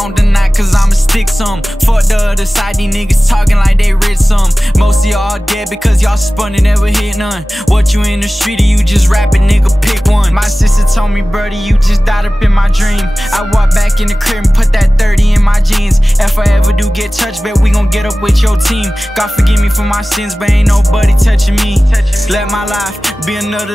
home tonight cause I'ma stick some. Fuck the other side, these niggas talking like they rich some. Most of y'all dead because y'all spun and never hit none. What you in the street or you just rapping, nigga, pick one. My sister told me, Brody, you just died up in my dream. I walk back in the crib and put that 30 in my jeans. If I ever do get touched, bet we gon' get up with your team. God forgive me for my sins, but ain't nobody touching me. Let my life be another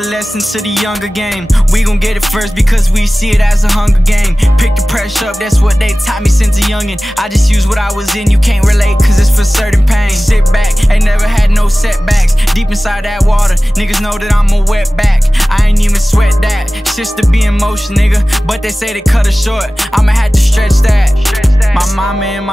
lesson to the younger game. We gon' get it first because we see it as a hunger game. Pick the pressure up, that's what they taught me since a youngin'. I just use what I was in, you can't relate cause it's for certain pain. Sit back, ain't never had no setbacks. Deep inside that water, niggas know that I'm a wet back. I ain't even sweat that. Shit's to be in motion, nigga. But they say they cut it short. I'ma have to stretch that. Mama and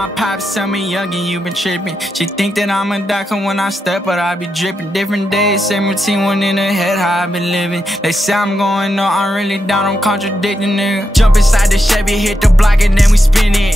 my pops tell me, youngin', you been trippin'. She think that I'm a doctor when I step, but I be drippin'. Different days, same routine, one in the head, how I been living. They say I'm going on, I'm really down, I'm contradicting, nigga. Jump inside the Chevy, hit the block, and then we spin it.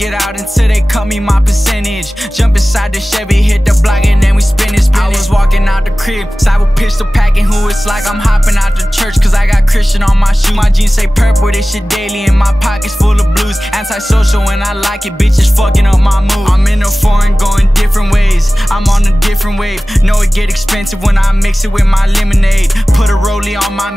It out until they cut me my percentage. Jump inside the Chevy, hit the block, and then we spin it, spin. I was walking out the crib, side with pistol packing, who it's like I'm hopping out the church, cause I got Christian on my shoe. My jeans say purple, this shit daily, and my pockets full of blues. Antisocial, and I like it, bitches fucking up my mood. I'm in a foreign, going different ways. I'm on a different wave. Know it get expensive when I mix it with my lemonade. Put a rollie on my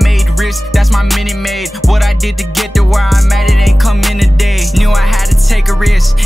made wrist, that's my mini made. What I did to get to where I'm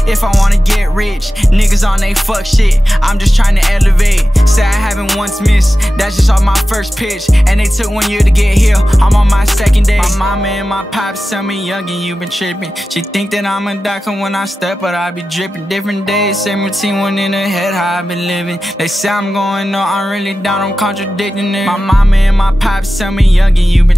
if I wanna get rich. Niggas on they fuck shit, I'm just trying to elevate. Say I haven't once missed, that's just off my first pitch. And they took one year to get here, I'm on my second mama and my pops tell me, youngin', you been trippin'. She think that I'm a doctor when I step, but I be drippin'. Different days, same routine, one in the head, how I been living. They say I'm going on, I'm really down, I'm contradicting it. My mama and my pops tell me, youngin', you been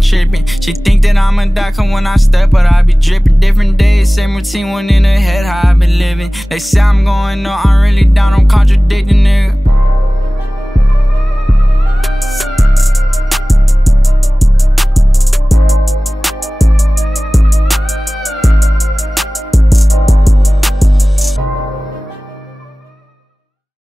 trippin'. She think that I'm a doctor when I step, but I be drippin'. Different days, same routine, one in the head, how I been living. They say I'm going on, I'm really down, I'm contradicting it.